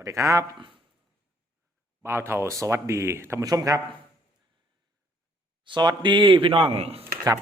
วัสดีครับบ่าวเทาสวัสดีท่านผู้ชมครับ สวัสดีพี่น้องครับ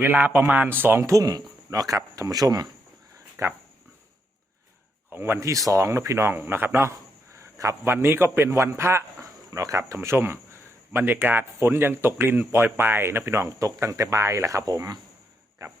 เวลาประมาณสองทุ่มเนาะครับท่านผู้ชมกับ ของวันที่สองนะพี่น้องนะครับเนาะครับวันนี้ก็เป็นวันพระเนาะครับท่านผู้ชม บรรยากาศฝนยังตกลินปล่อยปลายนะพี่น้องตกตั้งแต่บ่ายแหละครับผมครับ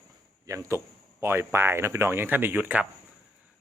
ยังตกปล่อยปลายนะพี่น้องยังท่านได้หยุดครับ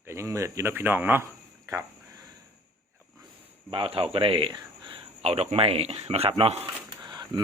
แต่ยังมืดอยู่นะพี่น้องเนาะครับ บ่าวเท่าก็ได้เอาดอกไม้นะครับเนาะ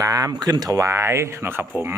น้ำขึ้นถวายนะครับ ผม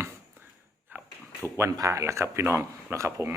ครับทุกวันพระแหละครับพี่น้องนะครับ ผม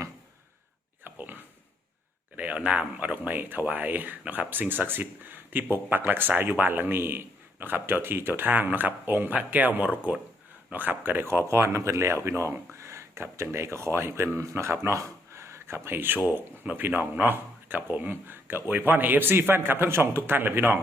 ครับผม ก็ได้เอาน้ำเอาดอกไม้ถวายนะครับ สิ่งศักดิ์สิทธิ์ที่ปกปักรักษาอยู่บ้านหลังนี้นะครับ เจ้าที่เจ้าทางนะครับ องค์พระแก้วมรกตนะครับ ก็ได้ขอพรน้ำเพิ่นแล้วพี่น้อง ครับจังใดก็ขอให้เพิ่นนะครับเนาะครับให้โชคเนาะพี่น้องเนาะ ครับผมก็อวยพรให้ FC แฟนครับทั้งช่องทุกท่านเลยพี่น้อง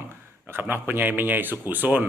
นะครับเนาะพ่อใหญ่แม่ใหญ่สุขุโซน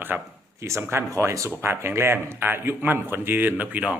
นะครับที่สำคัญขอให้สุขภาพแข็งแรง อายุมั่นขวัญยืนนะพี่น้อง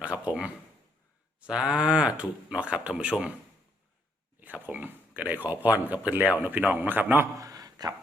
นะครับผมสาธุเนาะครับท่านผู้ชมนี่ครับผมก็ได้ขอพรกับเพื่นแล้วนะพี่น้องนะครับเนาะครับ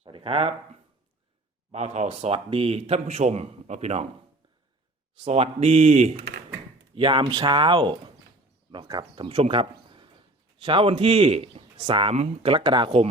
สวัสดีครับบ่าวทอสวัสดีท่านผู้ชมนะพี่น้อง สวัสดี ยามเช้านะครับท่านผู้ชมครับ เช้าวันที่ 3 กรกฎาคม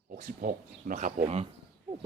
2566 นะครับผม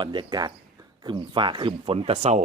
บรรยากาศครึมฟ้าครึมฝนแตะเศร้า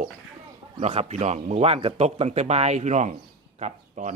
นะครับพี่น้องมือว่านก็ตกตั้งแต่บ่ายพี่น้องครับตอน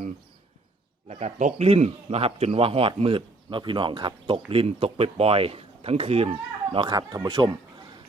แล้วก็ตกลิ้นนะครับ จนว่าหอดมืดเนาะพี่น้องครับ ตกลิ้นตกไปปล่อยทั้งคืนเนาะครับท่านผู้ชม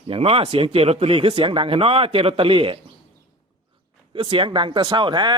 อย่างน้อเสียงเจลอตเตอรี่คือเสียงดังแค่น้อเจลอตเตอรี่คือเสียงดังแต่เศร้าแท้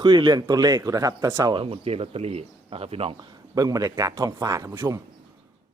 คุยเรื่องตัวเลขอยู่นะครับต่เศร้าทั้งหมดเจลอตเตอรี่นะครับพี่น้องเบิ้งบรรยากาศท้องฟ้าท่านผู้ชม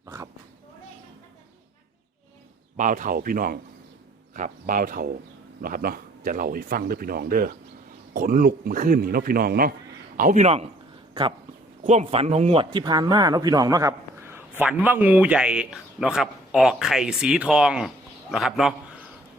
นะครับบ่าวเถ่าพี่น้องครับบ่าวเถานะครับเนาะจะเล่าให้ฟังเด้อพี่น้องเด้อขนลุกมื่อคืนนี่เนาะพี่น้องเนาะเอาพี่น้องครับความฝันของงวดที่ผ่านมาเนาะพี่น้องเนาะครับ ฝันว่างูใหญ่เนาะครับ ออกไข่สีทองนะครับเนาะ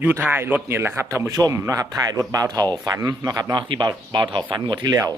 อยู่ท้ายรถเนี่ยแหละครับท่านผู้ชมนะครับท้ายรถเบาเถาฝันนะครับเนาะที่เบาวบ่าเถาฝันงวดที่แล้ว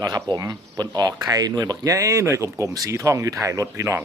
นะครับผมเพิ่นออกไข่หน่วยบักใหญ่หน่วยกลมๆสีทองอยู่ท้ายรถพี่น้อง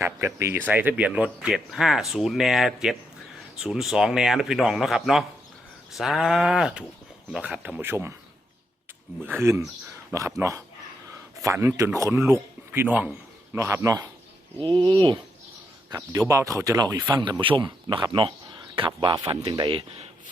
ครับกตีใส่ทะเบียนรถ750แน่7ศูนย์สองแนนะพี่น้องเนาะครับเนาะสาธุเนาะครับท่านผู้ชมมือขึ้นเนาะครับเนาะฝันจนขนลุกพี่น้องเนาะครับเนาะโอ้ครับเดี๋ยวเบาเถาจะเล่าให้ฟังท่านผู้ชมเนาะครับเนาะ ครับว่าฝันจังใด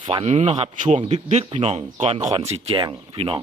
ฝันเนาะครับช่วงดึกๆ พี่น้องก่อนขอนสีแจงพี่น้อง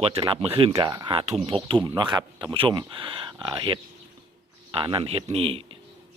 ก็จะรับมือขึ้นกับหาทุ่มหกทุ่มเนาะครับท่านผู้ชมอ่าเฮ็ดอ่านั่นเฮ็ดนี่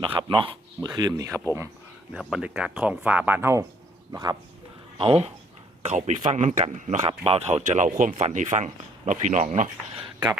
นะครับเนาะเมื่อคืนนี่ครับผมนะครับบรรยากาศท้องฟ้าบ้านเฮานะครับเอาเข้าไปฟังน้ำกันนะครับบ่าวเฒ่าจะเล่าความฝันให้ฟังเนาะพี่น้องเนาะกับ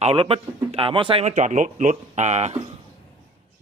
เอารถมาอ่ามอไซค์มาจอดรถรถอ่า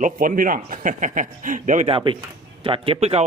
ลบฝนพี่น้อง เดี๋ยวก็จะเอาไป จอดเก็บเพื่อเก่า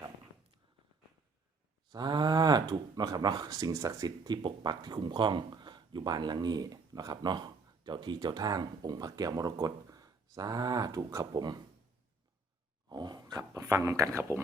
ครับสาธุเนาะครับเนาะสิ่งศักดิ์สิทธิ์ที่ปกปักที่คุ้มครองอยู่บ้านหลังนี้เนาะครับเนาะเจ้าที่เจ้าทางองค์พระแก้วมรกตสาธุครับผมอ๋อครับมาฟังน้ำกันครับผม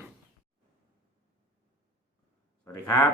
สวัสดีครับ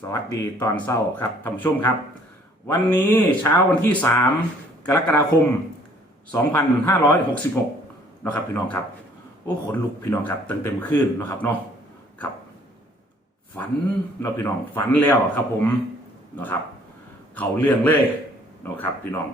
สวัสดีตอนเช้าครับท่านผู้ชมครับ วันนี้เช้าวันที่ 3 กรกฎาคม 2566 นะครับพี่น้องครับโอ้ขนลุกพี่น้องครับเต็มเต็มขึ้นนะครับเนาะครับ ฝันเนาะพี่น้องฝันแล้วครับผมนะครับ เขาเรื่องเลยนะครับพี่น้อง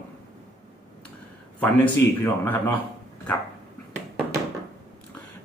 ฝันยังสี่พี่น้องนะครับเนาะครับ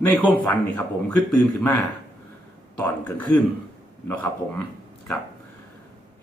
ในความฝันนี่ครับ ผมคือตื่นขึ้นมาตอนกลางคืนนะครับผมครับ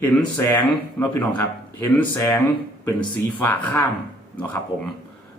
เห็นแสงเนาะพี่น้องครับ เห็นแสงเป็นสีฟ้าข้ามนะครับผม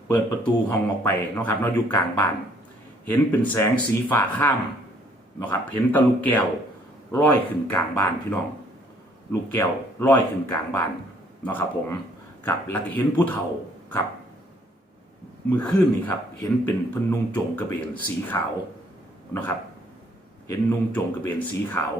เปิดประตูห้องออกไปนะครับเนาอยู่กลางบ้าน เห็นเป็นแสงสีฟ้าข้ามนะครับเห็นตะลุกแก้วลอยขึ้นกลางบ้านพี่น้อง ลูกแก้วลอยขึ้นกลางบ้านนะครับผมครับแล้วก็เห็นผู้เฒ่าครับมือขึ้นนี่ครับเห็นเป็นพนุงจงกระเบนสีขาวนะครับ เห็นนุงจงกระเบนสีขาว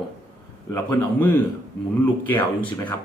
แล้วเพิ่นเอามือหมุนลูกแก้วอยู่สิไหมครับ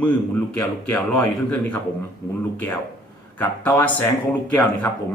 มือหมุนลูกแก้วลูกแก้วลอยอยู่เทั้งๆนี่ครับผมหมุนลูกแก้ว กับแตว่าแสงของลูกแก้วนี่ครับผม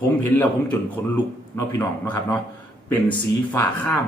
ผมเห็นแล้วผมจนขนลุกเนาะพี่น้องนะครับเนาะเป็นสีฟ้าข้าม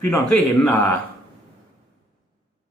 พี่น้องเคยเห็นอ่า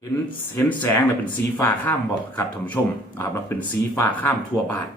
เห็นเห็นแสงเนี่ยเป็นสีฟ้าข้ามบอกครับท่านผู้ชมนะครับเป็นสีฟ้าข้ามทั่วบ้าน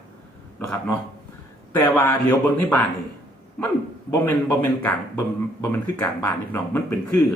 นะครับเนาะแต่ว่าเหลียวเบนให้บ้านนี่มันบ่แมนบ่แมนกลางบ่บ่แมนคือกลางบ้านนี่พี่น้องมันเป็นคือ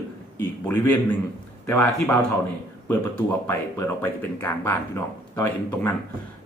อีกบริเวณหนึ่งแต่ว่าที่บ่าวเท่านี่เปิดประตูออกไป เปิดออกไปจะเป็นกลางบ้านพี่น้องแต่ว่าเห็นตรงนั้น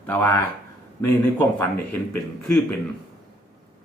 แต่ว่า ในในความฝันเนี่ยเห็นเป็นคือเป็น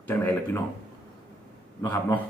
จังไรล่ะพี่น้องนะครับเนาะ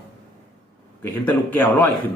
ก็เห็นแต่ลูกแก้วลอยขึ้น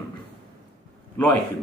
ลอยขึ้น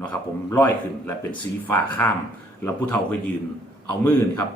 นะครับผมร้อยขึ้นและเป็นสีฟ้าข้าม แล้วผู้เฒ่าก็ยืน เอามือนี่ครับ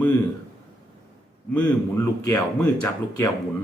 มือ มือหมุนลูกแก้ว มือจับลูกแก้วหมุน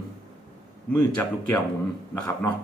มือจับลูกแก้วหมุนนะครับเนาะ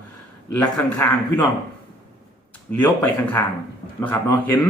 และข้างๆพี่น้องเลี้ยวไปข้างๆนะครับเนาะเห็น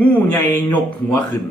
งูใหญ่ยกหัวขึ้น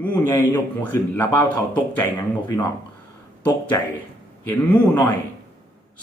งูใหญ่ยกหัวขึ้นแล้วเบ้าเฒ่าตกใจหยังบ่พี่น้องตกใจ เห็นงูหน่อย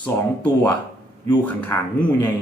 สองตัวอยู่ข้างๆงูใหญ่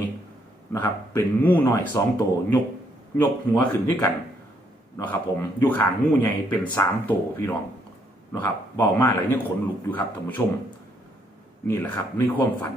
นะครับ เป็นงูหน่อยสองตัวยกยกหัวขึ้นด้วยกันนะครับ ผมอยู่ข้างงูใหญ่เป็นสามตัวพี่น้องนะครับเบามากเลยยังขนลุกอยู่ครับท่านผู้ชม นี่แหละครับในความฝัน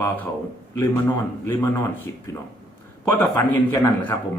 บ่าเถาเลยมานอนเลยมานอนคิดพี่น้องเพราะแต่ฝันเห็นแค่นั้นแหละครับ ผม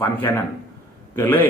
ฝันแค่นั้นเกิดเลย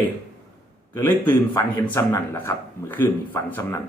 เกิดเลยตื่นฝันเห็นซ้ำนั่นแหละครับเมื่อคืนนี่ฝันซ้ำนั่น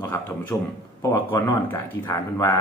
นะครับท่านผู้ชม เพราะว่าก่อนนอนกะที่ฐานเพิ่นว่า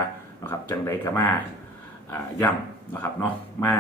นะครับจังใดก็มาอ่าย่ำนะครับเนาะมา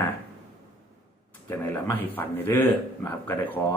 จังใดละมาให้ฝันในเด้อนะครับก็ได้ขอ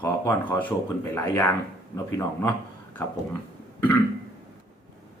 ขอพรขอโชคคุณไปหลายอย่างเนาะพี่น้องเนาะครับผม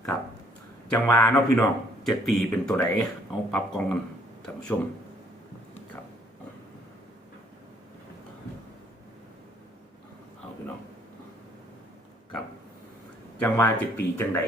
ครับ จังหวาเนาะพี่น้องเจะตีเป็นตัวไหนเอาปรับกองกันท่านผู้ชมครับ เอาพี่น้องครับ จังว่าจะปีจังได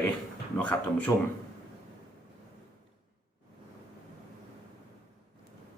เนาะครับท่านผู้ชม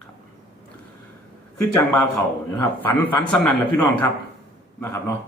ครับคือจังบาเถ่านะครับ ฝันฝันสำนันแหละพี่น้องครับนะครับเนาะ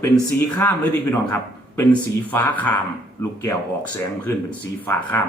เป็นสีข้ามเลยดิพี่น้องครับ เป็นสีฟ้าคาม ลูกแก้วออกแสงขึ้นเป็นสีฟ้าข้าม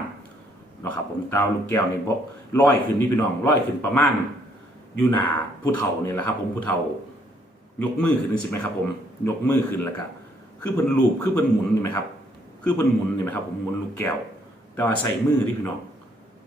นะครับ ผมดาวลูกแก้วนี่บ่ลอยขึ้นนี่พี่น้องลอยขึ้นประมาณอยู่หนาผู้เฒ่าเนี่ยแหละครับ ผมผู้เฒ่ายกมือขึ้นนึงสิไหมครับ ผม ยกมือขึ้นแล้วก็ คือเพิ่นลูบคือเพิ่นหมุนนี่ไหมครับ คือเพิ่นหมุนนี่ไหมครับ ผมหมุนลูกแก้ว แต่ว่าใส่มือที่พี่น้อง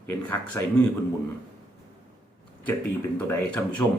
เห็นคักใส่มือเพิ่นหมุน จะตีเป็นตัวใดท่านผู้ชม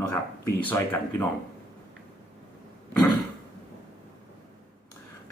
นะครับ ตีซอยกันพี่น้อง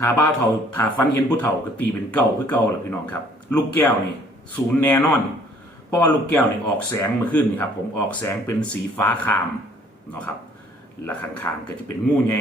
ถ้าบ้าเฒ่าถ้าฟันเห็นผู้เฒ่าก็ตีเป็นเก่าคือเก่าแหละพี่น้องครับ ลูกแก้วนี่ศูนย์แน่นอน เพราะว่าลูกแก้วนี่ออกแสงมาขึ้นนี่ครับ ผมออกแสงเป็นสีฟ้าคามนะครับและข้างๆก็จะเป็นงูใหญ่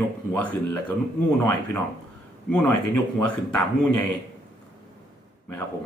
ยกหัวขึ้นแล้วก็งูหน่อยพี่น้อง งูหน่อยก็ยกหัวขึ้นตามงูใหญ่นะครับผม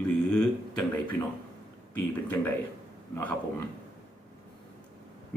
หรือจังใดพี่น้อง ตีเป็นจังใดนะครับผม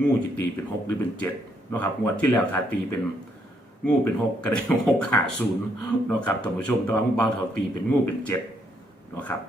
งูจะตีเป็นหกหรือเป็นเจ็ดนะครับงวดที่แล้วถ้าตีเป็นงูเป็นหกก็ได้หกหาศูนย์นะครับท่านผู้ชมแต่ว่าบ้าเท่าตีเป็นงูเป็นเจ็ดนะครับ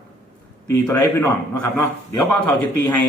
ตีตัวไหนพี่น้องนะครับเนาะเดี๋ยวบ้าเท่าจะตีให้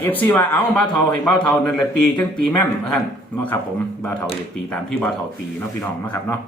เอฟซีว่าเอาบ้าเทาให้บ้าเทานั่นแหละปีจังปีแม่นนะท่านเนาะครับผมบ้าเท่าจะตีตามที่บ้าเทาตีเนาะพี่น้องเนาะครับเนาะ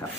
ครับ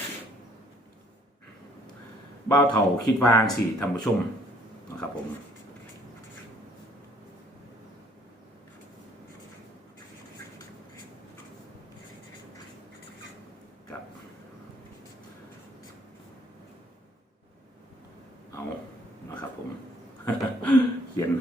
บ้าเทาคิดวางสี่ท่านผู้ชมนะครับผม ครับ เอานะครับผม เขียน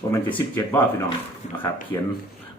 ว่ามันจะ สิบเจ็ดว่าพี่น้องนะครับ เขียน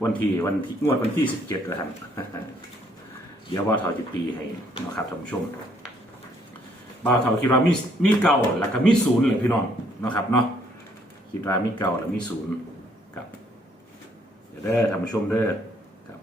วันที่วันที่งวดวันที่สิบเจ็ดแล้วครับเดี๋ยวว่าเท่าจะตีให้นะครับท่านผู้ชมบ่าวเท่าคิดว่ามีมีเก่าแล้วก็มีศูนย์เลยพี่น้องนะครับเนาะคิดว่ามีเก่าแล้วมีศูนย์ครับเดี๋ยวเด้อท่านผู้ชมเด้อครับ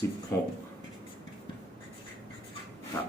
สิบหกครับ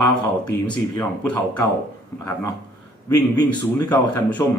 บ้าวเผาตีมสี่พี่น้องผู้เฒ่าเก่านะครับเนาะวิ่งวิ่งศูนย์ที่เก่าท่านผู้ชม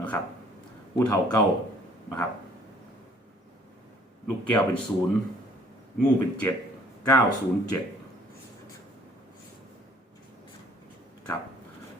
นะครับ ผู้เฒ่าเก่านะครับ ลูกแก้วเป็นศูนย์งูเป็นเจ็ดเก้าศูนย์เจ็ดครับ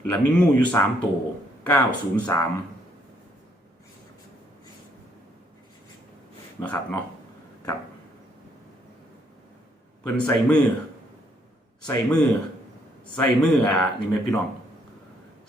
แล้วมีงูอยู่สามตัวเก้าศูนย์สามนะครับเนาะครับเพิ่นใส่มือ ใส่มือ ใส่มืออะนี่ไหมพี่น้อง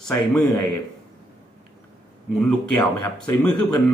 ใส่มือไอ้หมุนลูกแก้วไหมครับ ใส่มือคือเพิ่น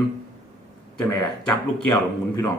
จังไงอะจับลูกแก้วแล้วหมุนพี่น้อง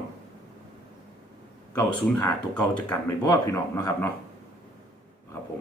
เก้าศูนย์หาตัวเก่าจะกันไม่บ่พี่น้องนะครับเนาะครับผม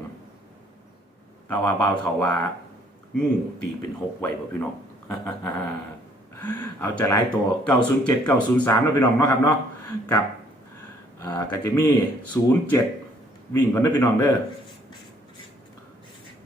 ต่ว่าเบาเถาวางูตีเป็นหกไว้บ่พี่น้องเอาจะหลายตัว 907 903นะพี่น้องเนาะครับเนาะกับอ่าก็จะมี 07 วิ่งก่อนนะพี่น้องเด้อ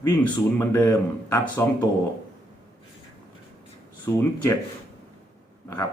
วิ่งศูนย์เหมือนเดิม ตัด2ตัว07นย์เจ็ดนะครับ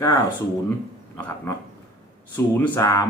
90นย์นะครับเนาะ03นย์สาม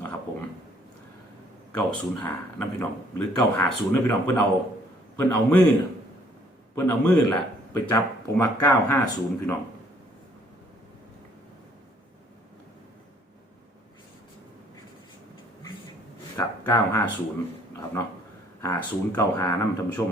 นะครับผม905นั่นพี่น้องหรือ950นั่นพี่น้องเพื่อนเอาเพื่อนเอามือ เพื่อนเอามือแหละไปจับผมมา950พี่น้อง ครับ 950นะครับเนาะ50 95นั่นท่านผู้ชม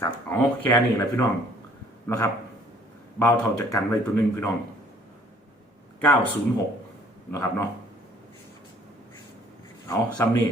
ครับอ๋อแค่นี้แหละพี่น้องนะครับเบาเท่าจัดกันไว้ตัวหนึ่งพี่น้อง 906 นะครับเนาะเอาซัมนี่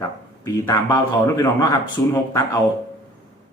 กับตีตามเบาเท่านะพี่น้องเนาะครับ 06 ตัดเอา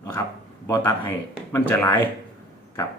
นะครับบอตัดให้มันจะหลายกับ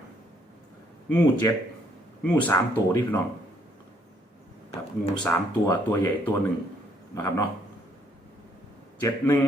งูเจ็ด งูสามตัวที่พี่น้องกับงูสามตัวตัวใหญ่ตัวหนึ่งนะครับเนาะเจ็ดหนึ่ง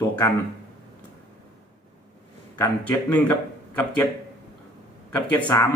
ตัวกัน กันเจ็ดหนึ่งกับกับเจ็ดกับเจ็ดสาม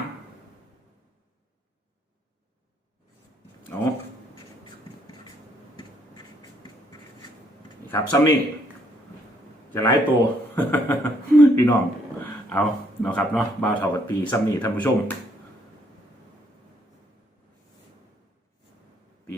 เอานี่ครับซัมนี่จะหลายตัวพี่น้อง เอาเนาะครับเนาะบ่าวเถากับตีซัมนี่ท่านผู้ชม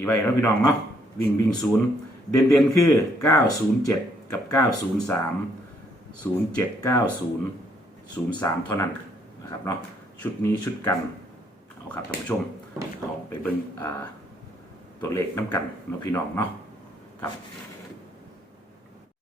ไว้แล้วพี่น้องเนาะวิ่งวิ่งศูนย์เด่นเด่นคือ 907 กับ 903 0790 03 เท่านั้นนะครับเนาะชุดนี้ชุดกันเอาครับท่านผู้ชมเอาไปเบิ่งตัวเลขน้ำกันเนาะพี่น้องเนาะครับ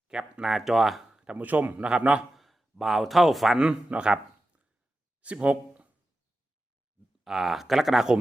แคปหน้าจอท่านผู้ชมนะครับเนาะบ่าวเท่าฝันนะครับ 16กรกฎาคม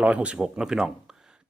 2566นะพี่น้อง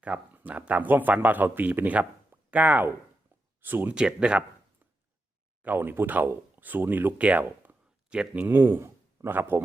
ครับนะครับตามความฝันบ่าวเท่าตีเป็นนี่ครับ907ด้วยครับเก้านี่ผู้เฒ่าศูนย์นี่ลูกแก้วเจ็ดนี่งูนะครับผม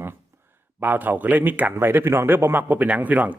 บ่าวเฒ่าก็เลยมีกันไว้ได้พี่น้องเด้อบ่มักบ่เป็นหยังพี่น้อง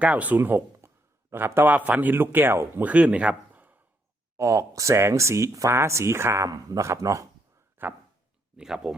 906นะครับแต่ว่าฝันเห็นลูกแก้วเมื่อคืนนี่ครับออกแสงสีฟ้าสีครามนะครับเนาะครับนี่ครับผม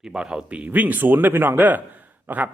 ที่บ่าวเฒ่าตีวิ่งศูนย์เด้อพี่น้องเด้อนะครับ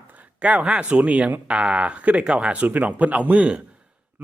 950นี่ยังอ่าคือได้950พี่น้องเพิ่นเอามือ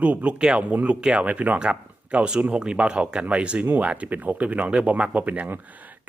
รูปลูกแก้วหมุนลูกแก้วไหมพี่น้องครับ906นี่เบาเท่ากันไว้ซื้องูอาจจะเป็น6ด้วยพี่น้องเด้อบ่มักบ่เป็นหยัง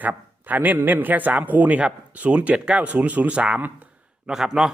ครับถ้าเน้นเน้นแค่3คู่นี่ครับ079003นาะครับเนาะ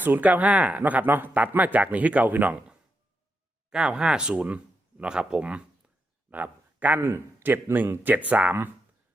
5095นาะครับเนาะตัดมาจากนี่คือเก่าพี่น้อง950นะครับผมนะครับกัน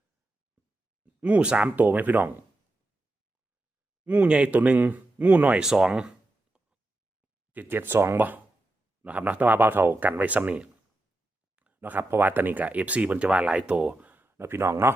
7173งูสามตัวไหมพี่น้อง งูใหญ่ตัวหนึ่งงูหน่อยสองเจ็ดเจ็ดสองบ่ นะครับเนาะแต่ว่าเบาเท่ากันไว้ซ้ำนี่นะครับเพราะว่าตอนนี้กับเอฟซีมันจะว่าหลายตัวนะพี่น้องเนาะ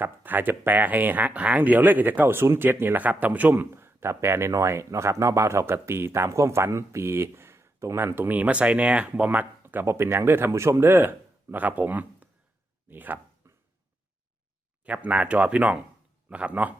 ครับถ้าจะแปลให้หางเดียวเลยก็จะเก้าศูนย์เจ็ดนี่แหละครับท่านผู้ชมถ้าแปลน้อยๆนะครับเนอกเบาเท่ากับตีตามความฝันตีตรงนั้นตรงนี้มาใส่แน่บ่มักกับบ่เป็นอย่างเด้อท่านผู้ชมเด้อนะครับ ผมนี่ครับ แคปหน้าจอพี่น้องนะครับเนาะ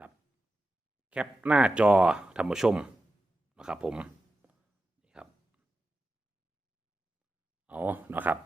ครับ แคปหน้าจอท่านผู้ชมนะครับผมนี่ครับ เอาเนาะครับ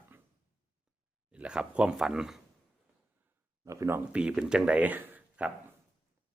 นี่แหละครับความฝันเราพี่น้องตีเป็นจังไดครับ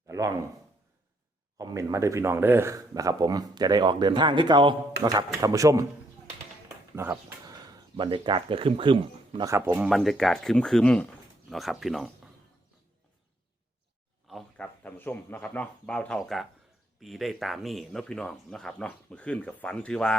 ก็ลองคอมเมนต์มาเด้อพี่น้องเด้อนะครับ ผมจะได้ออกเดินทางที่เก่านะครับท่านผู้ชมนะครับ บรรยากาศก็ครึมๆนะครับ ผมบรรยากาศครึมๆนะครับ พี่น้องเอาครับท่านผู้ชมนะครับเนาะบ้าวเท่ากะปีได้ตามนี่เนาะพี่น้องนะครับเนาะเมื่อคืนกับฝันที่ว่า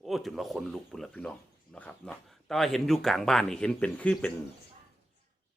โอ้จนมาขนลุกปุ่นละพี่น้อง นะครับเนาะแต่ว่าเห็นอยู่กลางบ้านนี่เห็นเป็นคือเป็น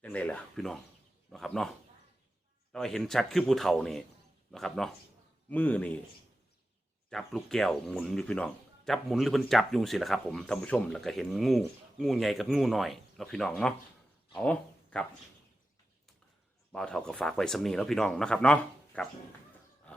ยังไงล่ะพี่น้องนะครับเนาะแต่ว่าเห็นชัดคือผู้เฒ่านี่นะครับเนาะมือนี่จับลูกแก้วหมุนอยู่พี่น้อง จับหมุนหรือเพิ่นจับอยุงสิละครับ ผมท่านผู้ชมแล้วก็เห็นงูงูใหญ่กับงูน้อยเนาะพี่น้องเนาะเอาครับบ่าวเท่ากับฝากไว้สำนีแล้วพี่น้องนะครับเนาะครับ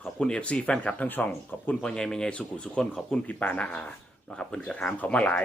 ขอบคุณเอฟซีแฟนคลับทั้งช่อง ขอบคุณพ่อใหญ่แม่ใหญ่สุขุสุขคนขอบคุณพี่ปานาอานะครับเพิ่นกระถามเขามาหลาย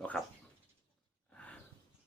นะครับ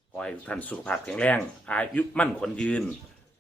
ขอให้ท่านสุขภาพแข็งแรง อายุมั่นขนยืน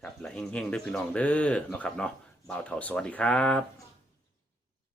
ครับและเฮงๆด้วยพี่น้องเด้อเนาะครับเนาะบ่าวเถาสวัสดีครับ